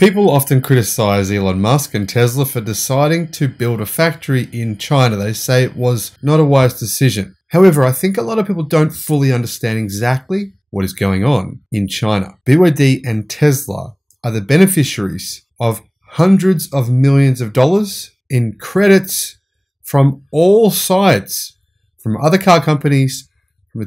People often criticize Elon Musk and Tesla for deciding to build a factory in China. They say it was not a wise decision. However, I think a lot of people don't fully understand exactly what is going on in China. BYD and Tesla are the beneficiaries of hundreds of millions of dollars in credits from all sides, from other car companies, from the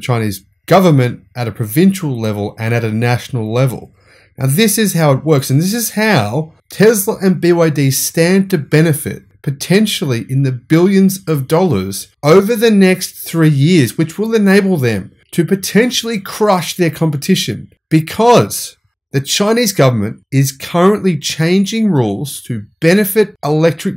Chinese government at a provincial level and at a national level. Now, this is how it works, and this is how Tesla and BYD stand to benefit potentially in the billions of dollars over the next three years, which will enable them to potentially crush their competition because the Chinese government is currently changing rules to benefit electric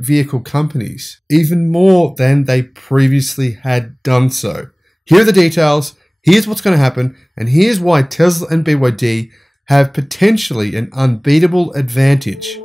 vehicle companies even more than they previously had done so. Here are the details. Here's what's going to happen, and here's why Tesla and BYD have potentially an unbeatable advantage.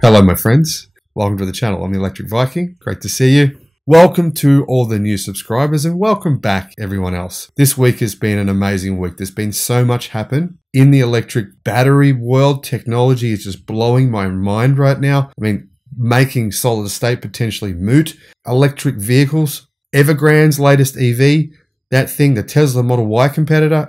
Hello, my friends. Welcome to the channel. I'm the Electric Viking. Great to see you. Welcome to all the new subscribers and welcome back everyone else. This week has been an amazing week. There's been so much happen in the electric battery world. Technology is just blowing my mind right now. I mean, making solid state potentially moot. Electric vehicles, Evergrande's latest EV, that thing, the Tesla Model Y competitor,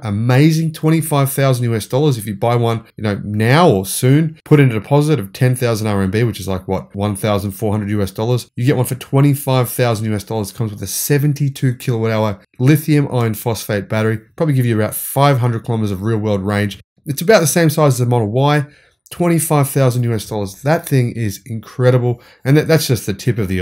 amazing 25,000 US dollars if you buy one, you know, now or soon, put in a deposit of 10,000 RMB, which is like what, 1,400 US dollars. You get one for 25,000 US dollars. Comes with a 72 kilowatt hour lithium iron phosphate battery, probably give you about 500 kilometers of real world range. It's about the same size as the Model Y. 25,000 US dollars. That thing is incredible. And that, that's just the tip of the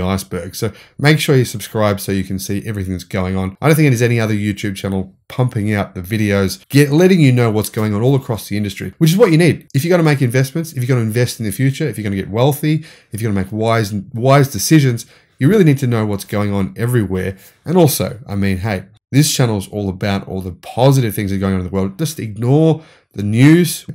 iceberg. So make sure you subscribe so you can see everything that's going on. I don't think there's any other YouTube channel pumping out the videos, get letting you know what's going on all across the industry, which is what you need. If you're going to make investments, if you're going to invest in the future, if you're going to get wealthy, if you're going to make wise wise decisions, you really need to know what's going on everywhere. And also, I mean, hey, this channel is all about all the positive things that are going on in the world. Just ignore the news, We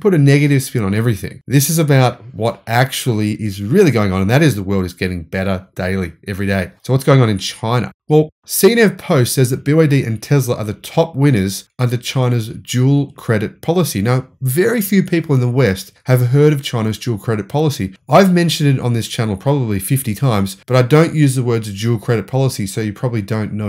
put a negative spin on everything. This is about what actually is really going on, and that is the world is getting better daily, every day. So, what's going on in China? Well, CNEV Post says that BYD and Tesla are the top winners under China's dual credit policy. Now, very few people in the West have heard of China's dual credit policy. I've mentioned it on this channel probably 50 times, but I don't use the words dual credit policy, so you probably don't know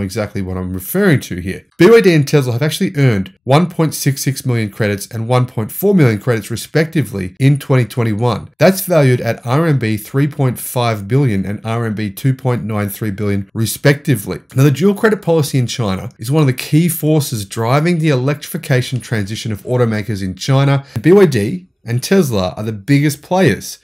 exactly what I'm referring to here. BYD and Tesla have actually earned 1.66 million credits and 1.4 million credits respectively in 2021. That's valued at RMB 3.5 billion and RMB 2.93 billion respectively. Now, the dual credit policy in China is one of the key forces driving the electrification transition of automakers in China. BYD and Tesla are the biggest players.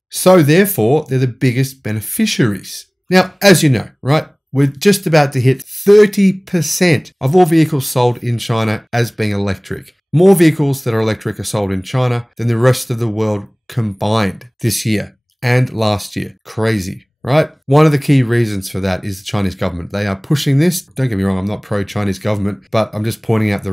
So, therefore, they're the biggest beneficiaries. Now, as you know, right, we're just about to hit 30% of all vehicles sold in China as being electric. More vehicles that are electric are sold in China than the rest of the world combined this year and last year. Crazy, right? One of the key reasons for that is the Chinese government. They are pushing this. Don't get me wrong, I'm not pro Chinese government, but I'm just pointing out the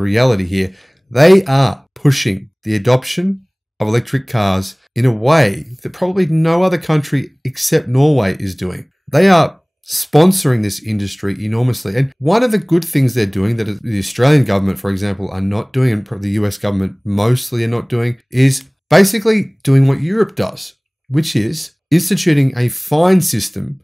reality here. They are pushing the adoption of electric cars in a way that probably no other country except Norway is doing. They are sponsoring this industry enormously. And one of the good things they're doing that the Australian government, for example, are not doing, and the US government mostly are not doing, is basically doing what Europe does, which is instituting a fine system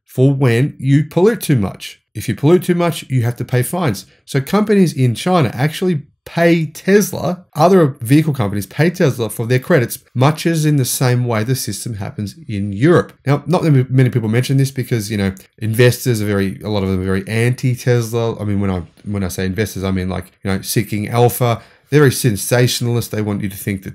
for when you pollute too much. If you pollute too much, you have to pay fines. So companies in China actually pay Tesla, other vehicle companies pay Tesla for their credits, much as in the same way the system happens in Europe. Now, not many people mention this because you know investors are very, a lot of them are very anti-Tesla. I mean, when I when I say investors, I mean like you know seeking alpha they're very sensationalist. They want you to think that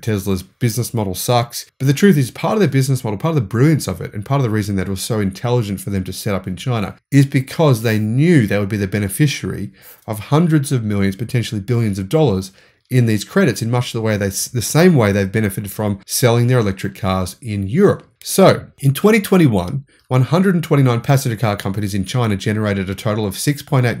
Tesla's business model sucks. But the truth is, part of their business model, part of the brilliance of it, and part of the reason that it was so intelligent for them to set up in China is because they knew they would be the beneficiary of hundreds of millions, potentially billions of dollars in these credits in much the way they the same way they've benefited from selling their electric cars in Europe. So, in 2021, 129 passenger car companies in China generated a total of 6.8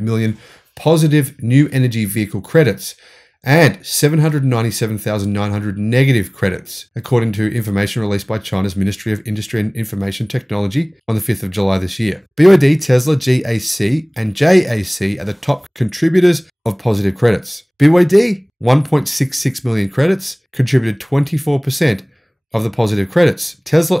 million positive new energy vehicle credits and 797,900 negative credits, according to information released by China's Ministry of Industry and Information Technology on the 5th of July this year. BYD, Tesla, GAC, and JAC are the top contributors of positive credits. BYD, 1.66 million credits, contributed 24% of the positive credits. Tesla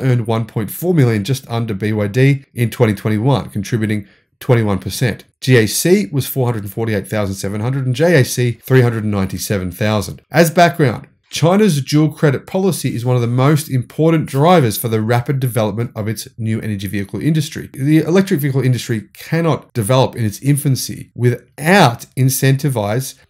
earned 1.4 million just under BYD in 2021, contributing 21%. GAC was 448,700 and JAC 397,000. As background, China's dual credit policy is one of the most important drivers for the rapid development of its new energy vehicle industry. The electric vehicle industry cannot develop in its infancy without incentivized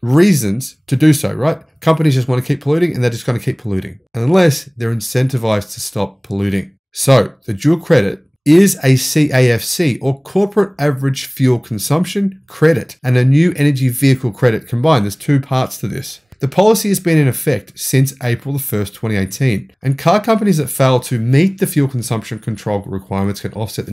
reasons to do so, right? Companies just want to keep polluting and they're just going to keep polluting unless they're incentivized to stop polluting. So, the dual credit is a CAFC or corporate average fuel consumption credit and a new energy vehicle credit combined. There's two parts to this. The policy has been in effect since April 1st, 2018, and car companies that fail to meet the fuel consumption control requirements can offset the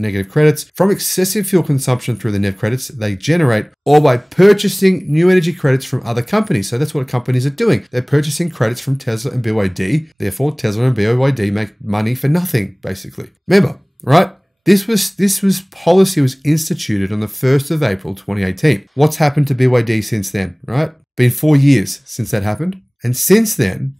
negative credits from excessive fuel consumption through the NEV credits they generate or by purchasing new energy credits from other companies. So that's what companies are doing. They're purchasing credits from Tesla and BYD. Therefore, Tesla and BYD make money for nothing, basically. Remember, right? This was this was policy was instituted on the 1st of April 2018. What's happened to BYD since then, right? Been 4 years since that happened. And since then,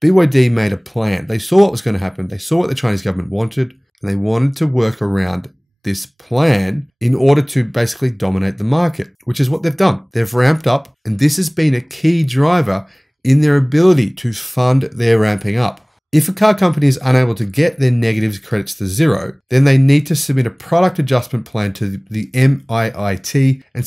BYD made a plan. They saw what was going to happen. They saw what the Chinese government wanted, and they wanted to work around this plan in order to basically dominate the market, which is what they've done. They've ramped up, and this has been a key driver in their ability to fund their ramping up. If a car company is unable to get their negatives credits to zero, then they need to submit a product adjustment plan to the MIIT and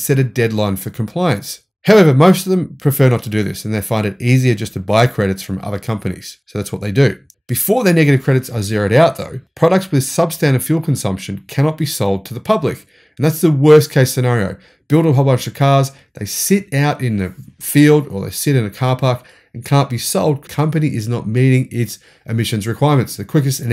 set a deadline for compliance. However, most of them prefer not to do this and they find it easier just to buy credits from other companies. So that's what they do. Before their negative credits are zeroed out, though, products with substandard fuel consumption cannot be sold to the public. And that's the worst case scenario. Build a whole bunch of cars, they sit out in the field or they sit in a car park and can't be sold, company is not meeting its emissions requirements. The quickest and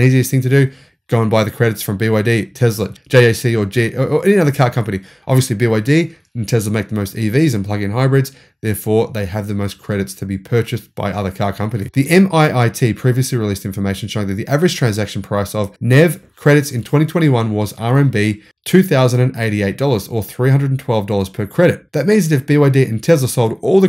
easiest thing to do, go and buy the credits from BYD, Tesla, JAC, or, G, or any other car company. Obviously, BYD and Tesla make the most EVs and plug-in hybrids. Therefore, they have the most credits to be purchased by other car companies. The MIIT previously released information showing that the average transaction price of NEV credits in 2021 was RMB $2,088 or $312 per credit. That means that if BYD and Tesla sold all the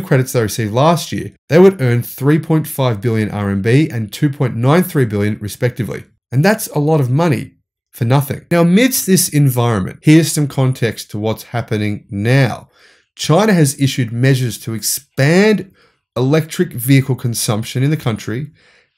credits they received last year, they would earn 3.5 billion RMB and 2.93 billion respectively. And that's a lot of money for nothing. Now, amidst this environment, here's some context to what's happening now. China has issued measures to expand electric vehicle consumption in the country.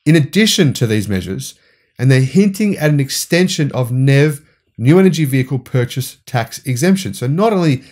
In addition to these measures, and they're hinting at an extension of NEV, New Energy Vehicle Purchase Tax Exemption. So not only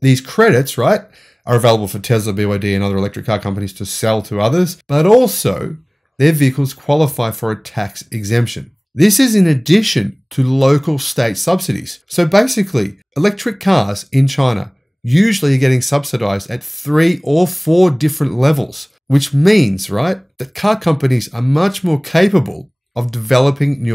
these credits, right, are available for Tesla, BYD, and other electric car companies to sell to others, but also their vehicles qualify for a tax exemption. This is in addition to local state subsidies. So basically, electric cars in China usually are getting subsidized at three or four different levels, which means, right, that car companies are much more capable of developing new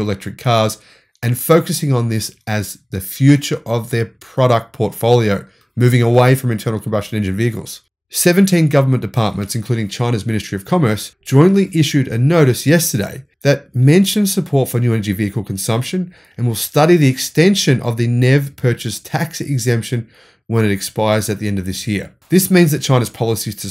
electric cars and focusing on this as the future of their product portfolio, moving away from internal combustion engine vehicles. 17 government departments, including China's Ministry of Commerce, jointly issued a notice yesterday that mentions support for new energy vehicle consumption and will study the extension of the NEV purchase tax exemption when it expires at the end of this year. This means that China's policies to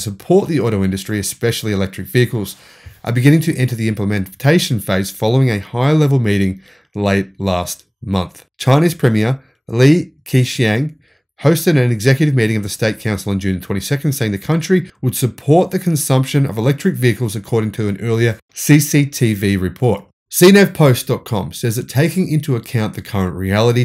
support the auto industry, especially electric vehicles, are beginning to enter the implementation phase following a high level meeting late last month. Chinese Premier Li Keqiang hosted an executive meeting of the State Council on June 22nd, saying the country would support the consumption of electric vehicles according to an earlier CCTV report. CNEVPost.com says that taking into account the current reality,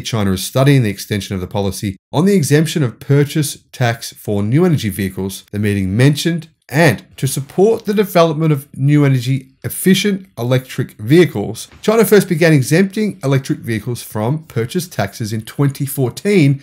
China is studying the extension of the policy on the exemption of purchase tax for new energy vehicles. The meeting mentioned and to support the development of new energy efficient electric vehicles, China first began exempting electric vehicles from purchase taxes in 2014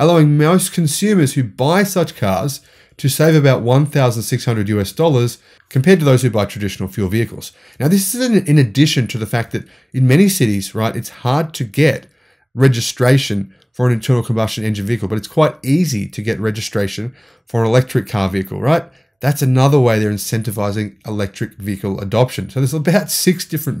allowing most consumers who buy such cars to save about 1,600 US dollars compared to those who buy traditional fuel vehicles. Now, this is in, addition to the fact that in many cities, right, it's hard to get registration for an internal combustion engine vehicle, but it's quite easy to get registration for an electric car vehicle, right? That's another way they're incentivizing electric vehicle adoption. So there's about six different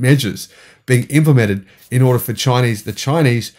measures being implemented in order for Chinese, the Chinese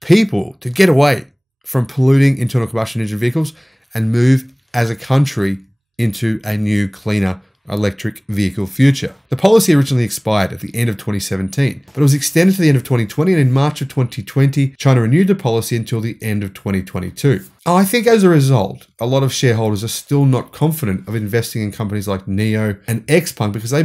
people to get away from polluting internal combustion engine vehicles and move as a country into a new, cleaner electric vehicle future. The policy originally expired at the end of 2017, but it was extended to the end of 2020, and in March of 2020, China renewed the policy until the end of 2022. I think as a result, a lot of shareholders are still not confident of investing in companies like NIO and Xpeng because they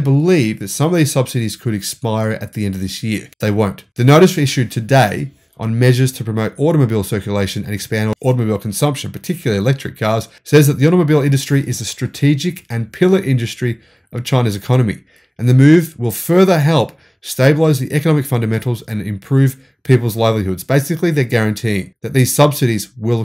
believe that some of these subsidies could expire at the end of this year. They won't. The notice issued today on measures to promote automobile circulation and expand automobile consumption, particularly electric cars, says that the automobile industry is a strategic and pillar industry of China's economy, and the move will further help stabilize the economic fundamentals and improve people's livelihoods. Basically, they're guaranteeing that these subsidies will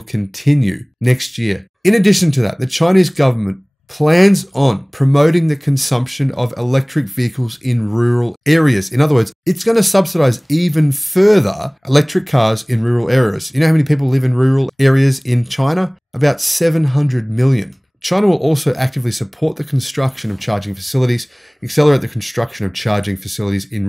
continue next year. In addition to that, the Chinese government plans on promoting the consumption of electric vehicles in rural areas. In other words, it's going to subsidize even further electric cars in rural areas. You know how many people live in rural areas in China? About 700 million. China will also actively support the construction of charging facilities, accelerate the construction of charging facilities in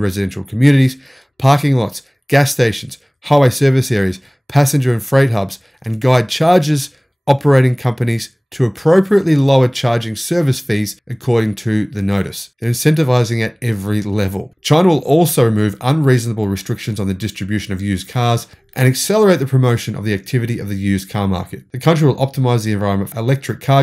residential communities, parking lots, gas stations, highway service areas, passenger and freight hubs, and guide chargers operating companies to appropriately lower charging service fees according to the notice. Incentivizing at every level. China will also remove unreasonable restrictions on the distribution of used cars and accelerate the promotion of the activity of the used car market. The country will optimize the environment for electric car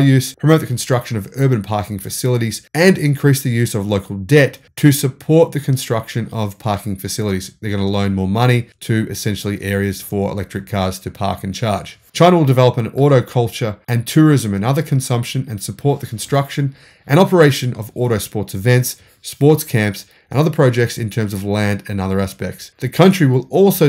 use, promote the construction of urban parking facilities, and increase the use of local debt to support the construction of parking facilities. They're going to loan more money to essentially areas for electric cars to park and charge. China will develop an auto culture and tourism and other consumption and support the construction and operation of auto sports events, sports camps, and other projects in terms of land and other aspects. The country will also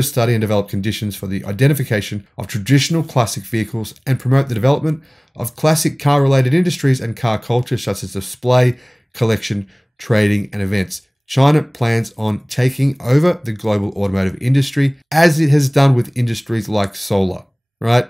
study and develop conditions for the identification of traditional classic vehicles and promote the development of classic car related industries and car culture such as display, collection, trading, and events. China plans on taking over the global automotive industry as it has done with industries like solar, right?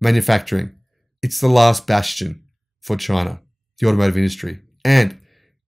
Manufacturing. It's the last bastion for China, the automotive industry. And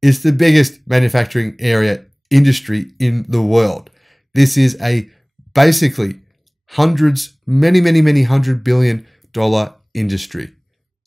it's the biggest manufacturing area industry in the world. This is a basically hundreds, many, many, many hundred billion dollar industry.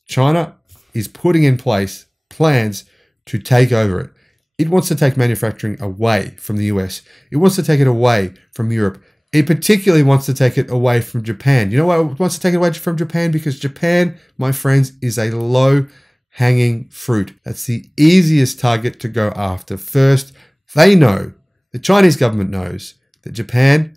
China is putting in place plans to take over it. It wants to take manufacturing away from the US. It wants to take it away from Europe. It particularly wants to take it away from Japan. You know why wants to take it away from Japan? Because Japan, my friends, is a low hanging fruit. That's the easiest target to go after first. They know, the Chinese government knows, that Japan,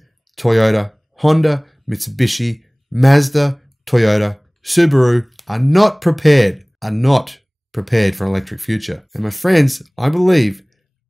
Toyota, Honda, Mitsubishi, Mazda, Toyota, Subaru are not prepared, are not prepared for an electric future. And my friends, I believe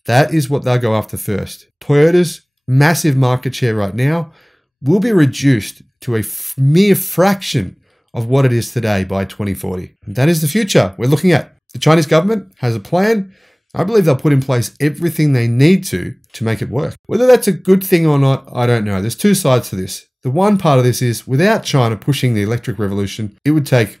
that is what they'll go after first. Toyota's massive market share right now will be reduced to a mere fraction of what it is today by 2040. And that is the future we're looking at. The Chinese government has a plan. I believe they'll put in place everything they need to to make it work. Whether that's a good thing or not, I don't know. There's two sides to this. The one part of this is without China pushing the electric revolution, it would take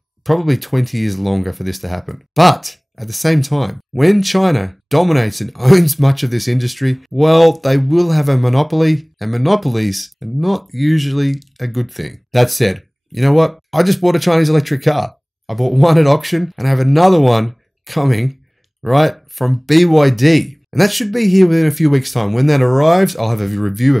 probably 20 years longer for this to happen. But at the same time, when China dominates and owns much of this industry, well, they will have a monopoly, and monopolies are not usually a good thing. That said, you know what? I just bought a Chinese electric car. I bought one at auction and I have another one coming, right, from BYD. And that should be here within a few weeks' time. When that arrives, I'll have a review, a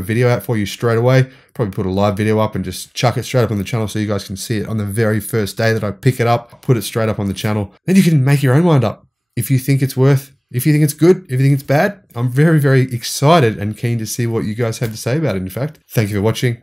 video out for you straight away. Probably put a live video up and just chuck it straight up on the channel so you guys can see it on the very first day that I pick it up, put it straight up on the channel. Then you can make your own mind up. If you think it's worth, if you think it's good, if you think it's bad, I'm very, very excited and keen to see what you guys have to say about it. In fact, thank you for watching.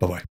Bye bye.